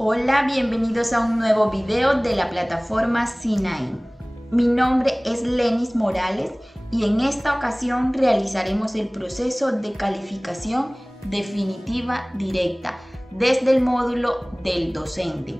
Hola, bienvenidos a un nuevo video de la plataforma Sinain. Mi nombre es Lenis Morales y en esta ocasión realizaremos el proceso de calificación definitiva directa desde el módulo del docente.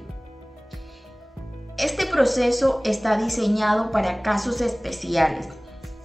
Este proceso está diseñado para casos especiales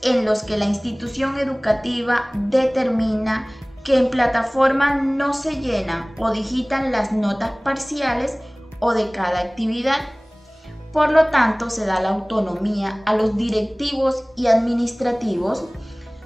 en los que la institución educativa determina que en plataforma no se llenan o digitan las notas parciales o de cada actividad. Por lo tanto, se da la autonomía a los directivos y administrativos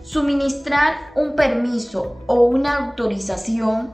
suministrar un permiso o una autorización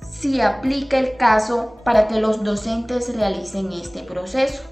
si aplica el caso para que los docentes realicen este proceso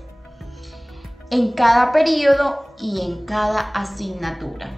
en cada periodo y en cada asignatura.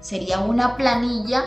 Sería una planilla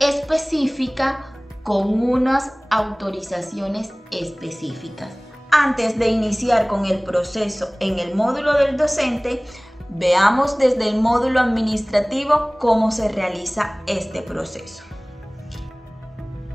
específica con unas autorizaciones específicas. Antes de iniciar con el proceso en el módulo del docente, veamos desde el módulo administrativo cómo se realiza este proceso.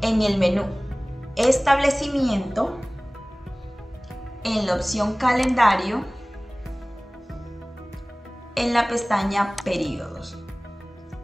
En el menú Establecimiento, en la opción Calendario, en la pestaña Periodos.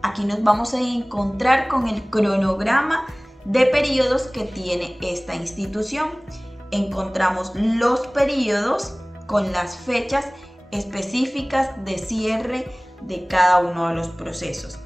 Aquí nos vamos a encontrar con el cronograma de periodos que tiene esta institución. Encontramos los periodos con las fechas específicas de cierre de cada uno de los procesos.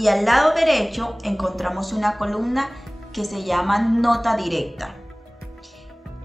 Y al lado derecho encontramos una columna que se llama nota directa.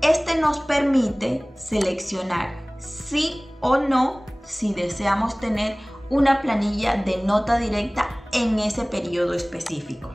Este nos permite seleccionar sí o no si deseamos tener una planilla de nota directa en ese periodo específico.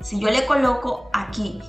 Si yo le coloco aquí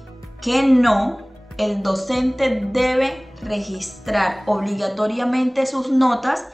que no, el docente debe registrar obligatoriamente sus notas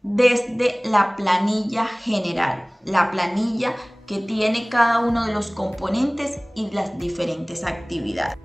desde la planilla general, la planilla que tiene cada uno de los componentes y las diferentes actividades.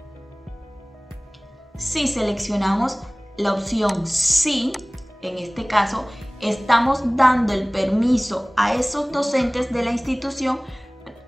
Si seleccionamos la opción sí, en este caso, estamos dando el permiso a esos docentes de la institución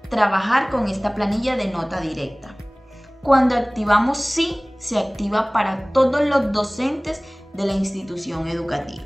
trabajar con esta planilla de nota directa. Cuando activamos sí, se activa para todos los docentes de la institución educativa.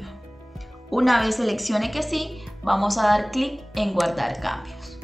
Una vez seleccione que sí, vamos a dar clic en guardar cambios.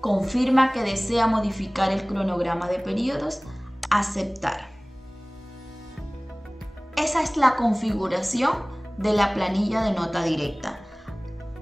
Confirma que desea modificar el cronograma de periodos, aceptar. Esa es la configuración de la planilla de nota directa.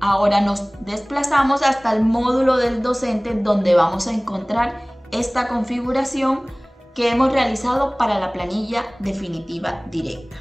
Ahora nos desplazamos hasta el módulo del docente donde vamos a encontrar esta configuración que hemos realizado para la planilla definitiva directa.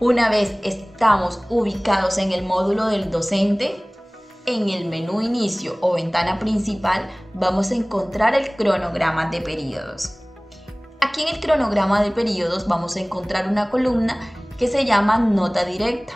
Una vez estamos ubicados en el módulo del docente, en el menú inicio o ventana principal vamos a encontrar el cronograma de periodos. Aquí en el cronograma de periodos vamos a encontrar una columna que se llama nota directa.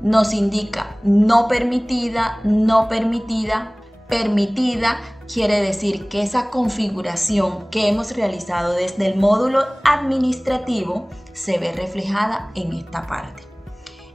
Nos indica no permitida, no permitida, permitida quiere decir que esa configuración que hemos realizado desde el módulo administrativo se ve reflejada en esta parte.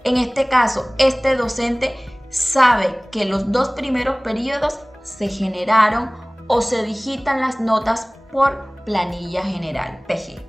En este caso, este docente sabe que los dos primeros periodos se generaron o se digitan las notas por planilla general, PG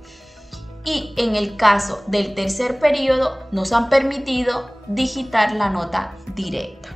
y en el caso del tercer periodo nos han permitido digitar la nota directa.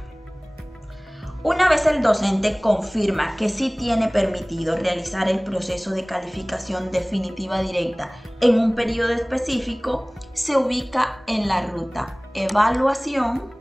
Una vez el docente confirma que sí tiene permitido realizar el proceso de calificación definitiva directa en un periodo específico, se ubica en la ruta evaluación,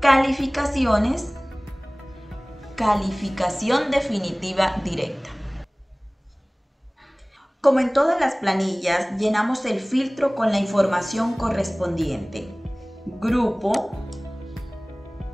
calificaciones, calificación definitiva directa. Como en todas las planillas, llenamos el filtro con la información correspondiente. Grupo,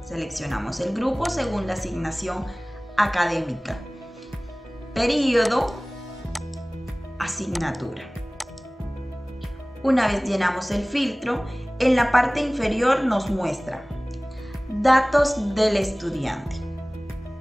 seleccionamos el grupo según la asignación académica. Periodo, asignatura. Una vez llenamos el filtro, en la parte inferior nos muestra datos del estudiante.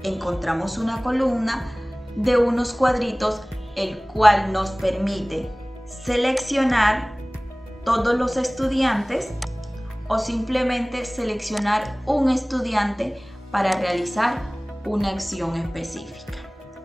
Encontramos una columna de unos cuadritos el cual nos permite seleccionar todos los estudiantes o simplemente seleccionar un estudiante para realizar una acción específica.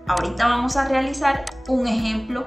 Ahorita vamos a realizar un ejemplo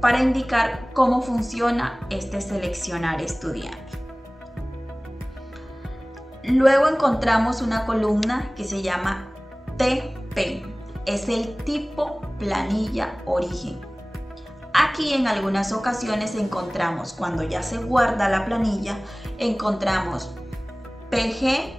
para indicar cómo funciona este seleccionar estudiante. Luego encontramos una columna que se llama TP, es el tipo planilla origen. Aquí en algunas ocasiones encontramos, cuando ya se guarda la planilla, encontramos PG,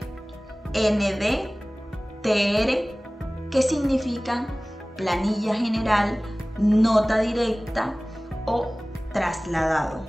que significan planilla general, nota directa o trasladado.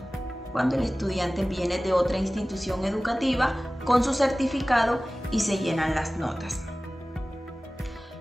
Cuando el estudiante viene de otra institución educativa con su certificado y se llenan las notas.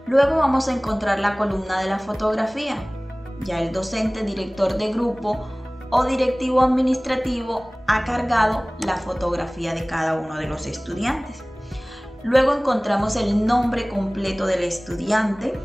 Luego vamos a encontrar la columna de la fotografía. Ya el docente, director de grupo o directivo administrativo ha cargado la fotografía de cada uno de los estudiantes. Luego encontramos el nombre completo del estudiante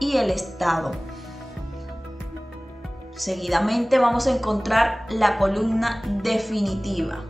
y el estado. Seguidamente vamos a encontrar la columna definitiva,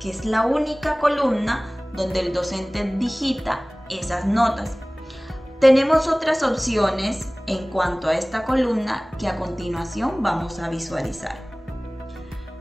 que es la única columna donde el docente digita esas notas. Tenemos otras opciones en cuanto a esta columna que a continuación vamos a visualizar.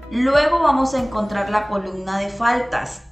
Luego vamos a encontrar la columna de faltas.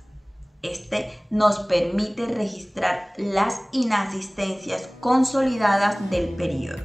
Este nos permite registrar las inasistencias consolidadas del periodo.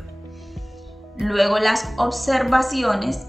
Luego las observaciones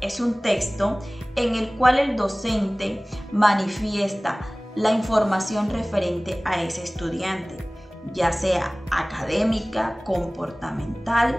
es un texto en el cual el docente manifiesta la información referente a ese estudiante, ya sea académica, comportamental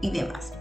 y demás.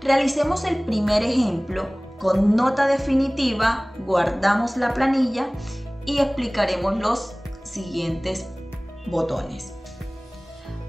Realicemos el primer ejemplo con nota definitiva, guardamos la planilla y explicaremos los siguientes botones.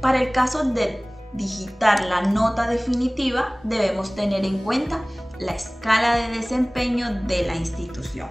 Para el caso de digitar la nota definitiva, debemos tener en cuenta la escala de desempeño de la institución.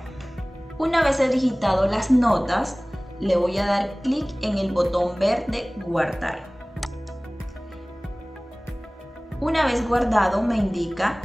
Una vez he digitado las notas, le voy a dar clic en el botón verde guardar. Una vez guardado me indica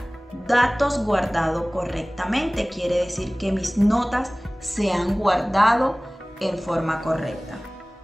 datos guardado correctamente. Quiere decir que mis notas se han guardado en forma correcta.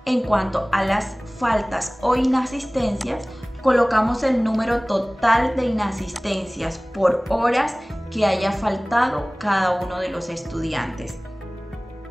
En cuanto a las faltas o inasistencias, colocamos el número total de inasistencias por horas que haya faltado cada uno de los estudiantes.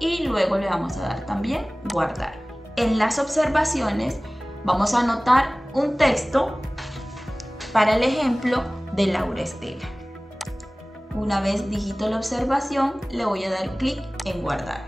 Y luego le vamos a dar también guardar. En las observaciones vamos a anotar un texto para el ejemplo de Laura Estela. Una vez digito la observación, le voy a dar clic en guardar.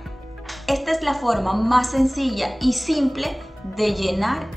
Esta es la forma más sencilla y simple de llenar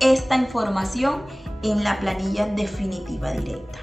esta información en la planilla definitiva directa.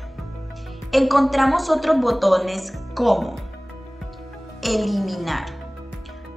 Encontramos otros botones como eliminar.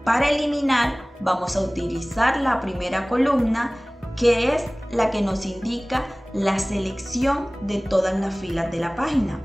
Para eliminar vamos a utilizar la primera columna que es la que nos indica la selección de todas las filas de la página.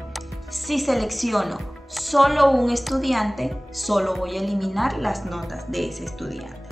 Si selecciono solo un estudiante, solo voy a eliminar las notas de ese estudiante.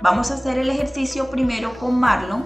Vamos a hacer el ejercicio primero con Marlon.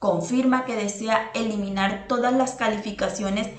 Confirma que desea eliminar todas las calificaciones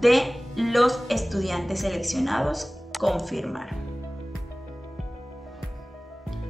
de los estudiantes seleccionados. Confirmar.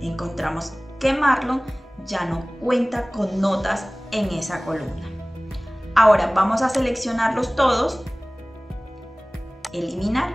Encontramos que Marlon ya no cuenta con notas en esa columna. Ahora vamos a seleccionarlos todos, eliminar.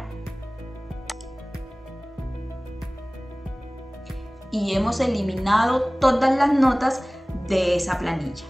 Y hemos eliminado todas las notas de esa planilla.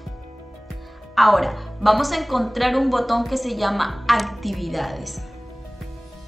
Ahora vamos a encontrar un botón que se llama actividades.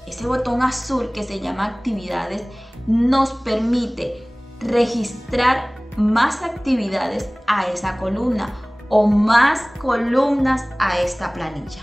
Ese botón azul que se llama actividades nos permite registrar más actividades a esa columna o más columnas a esta planilla.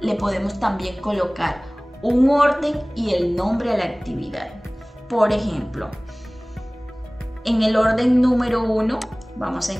Le podemos también colocar un orden y el nombre a la actividad. Por ejemplo, en el orden número 1 vamos a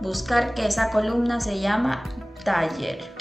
buscar que esa columna se llama taller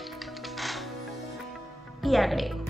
y agrego.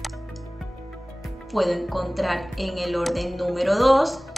Puedo encontrar en el orden número 2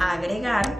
agregar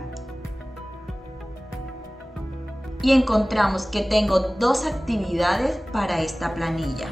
y encontramos que tengo dos actividades para esta planilla.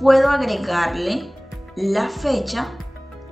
Puedo agregarle la fecha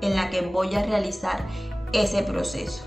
en la que voy a realizar ese proceso.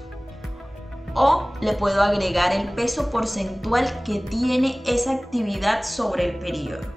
o le puedo agregar el peso porcentual que tiene esa actividad sobre el periodo.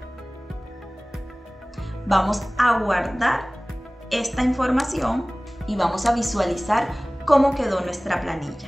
Vamos a guardar esta información y vamos a visualizar cómo quedó nuestra planilla.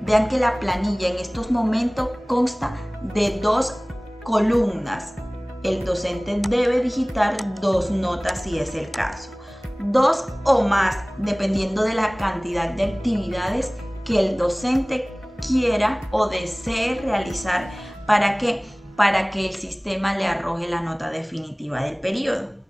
Vean que la planilla en estos momentos consta de dos columnas. El docente debe digitar dos notas si es el caso. Dos o más, dependiendo de la cantidad de actividades que el docente quiera o desee realizar para que para que el sistema le arroje la nota definitiva del periodo.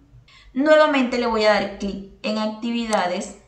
Nuevamente le voy a dar clic en actividades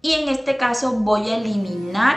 y en este caso voy a eliminar,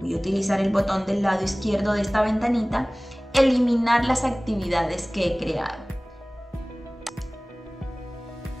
voy a utilizar el botón del lado izquierdo de esta ventanita, eliminar las actividades que he creado.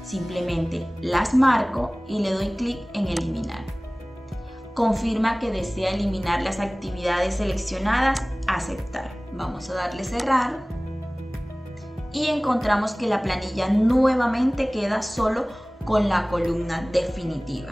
Simplemente las marco y le doy clic en eliminar. Confirma que desea eliminar las actividades seleccionadas, aceptar. Vamos a darle cerrar y encontramos que la planilla nuevamente queda solo con la columna definitiva.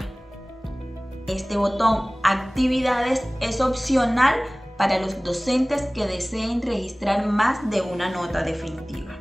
Este botón actividades es opcional para los docentes que deseen registrar más de una nota definitiva.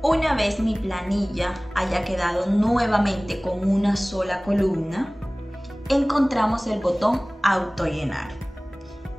Una vez mi planilla haya quedado nuevamente con una sola columna, encontramos el botón autollenar.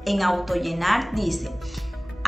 En autollenar dice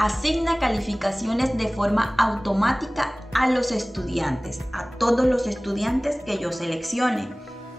asigna calificaciones de forma automática a los estudiantes, a todos los estudiantes que yo seleccione.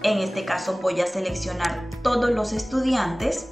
En este caso voy a seleccionar todos los estudiantes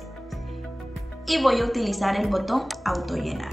y voy a utilizar el botón autollenar.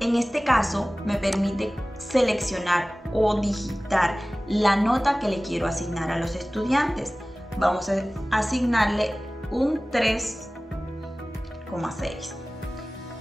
En este caso me permite seleccionar o digitar la nota que le quiero asignar a los estudiantes. Vamos a asignarle un 3,6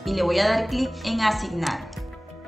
y le voy a dar clic en asignar.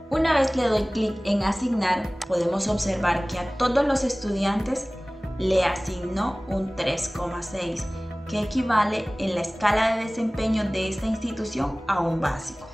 Una vez le doy clic en asignar, podemos observar que a todos los estudiantes le asignó un 3,6, que equivale en la escala de desempeño de esta institución a un básico.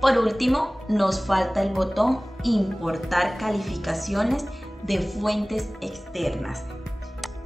Por último, nos falta el botón Importar calificaciones de fuentes externas.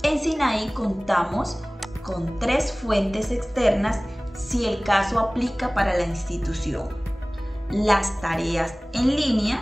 En Sinaí contamos con tres fuentes externas si el caso aplica para la institución. Las tareas en línea,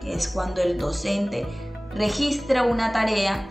que es cuando el docente registra una tarea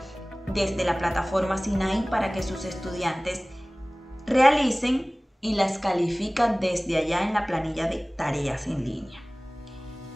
desde la plataforma Sinai para que sus estudiantes realicen y las califica desde allá en la planilla de tareas en línea.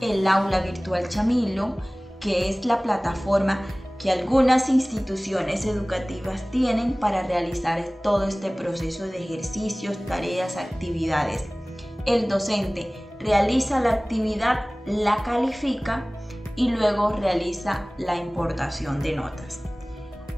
El aula virtual Chamilo, que es la plataforma que algunas instituciones educativas tienen para realizar todo este proceso de ejercicios, tareas, actividades. El docente realiza la actividad, la califica y luego realiza la importación de notas.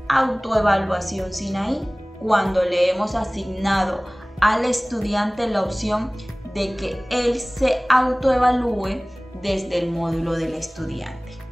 Autoevaluación SINAI, cuando le hemos asignado al estudiante la opción de que él se autoevalúe desde el módulo del estudiante.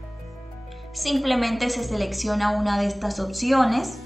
Simplemente se selecciona una de estas opciones.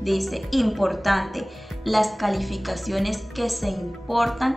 Dice, importante, las calificaciones que se importan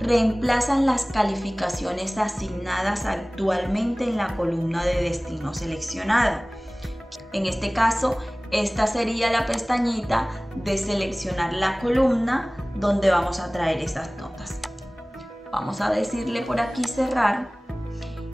reemplazan las calificaciones asignadas actualmente en la columna de destino seleccionado. En este caso, esta sería la pestañita de seleccionar la columna donde vamos a traer esas notas. Vamos a decirle por aquí cerrar.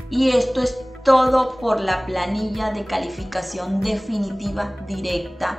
Y esto es todo por la planilla de calificación definitiva directa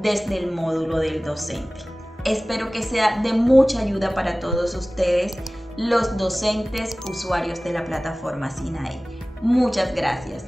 desde el módulo del docente. Espero que sea de mucha ayuda para todos ustedes, los docentes usuarios de la plataforma SINAE. Muchas gracias.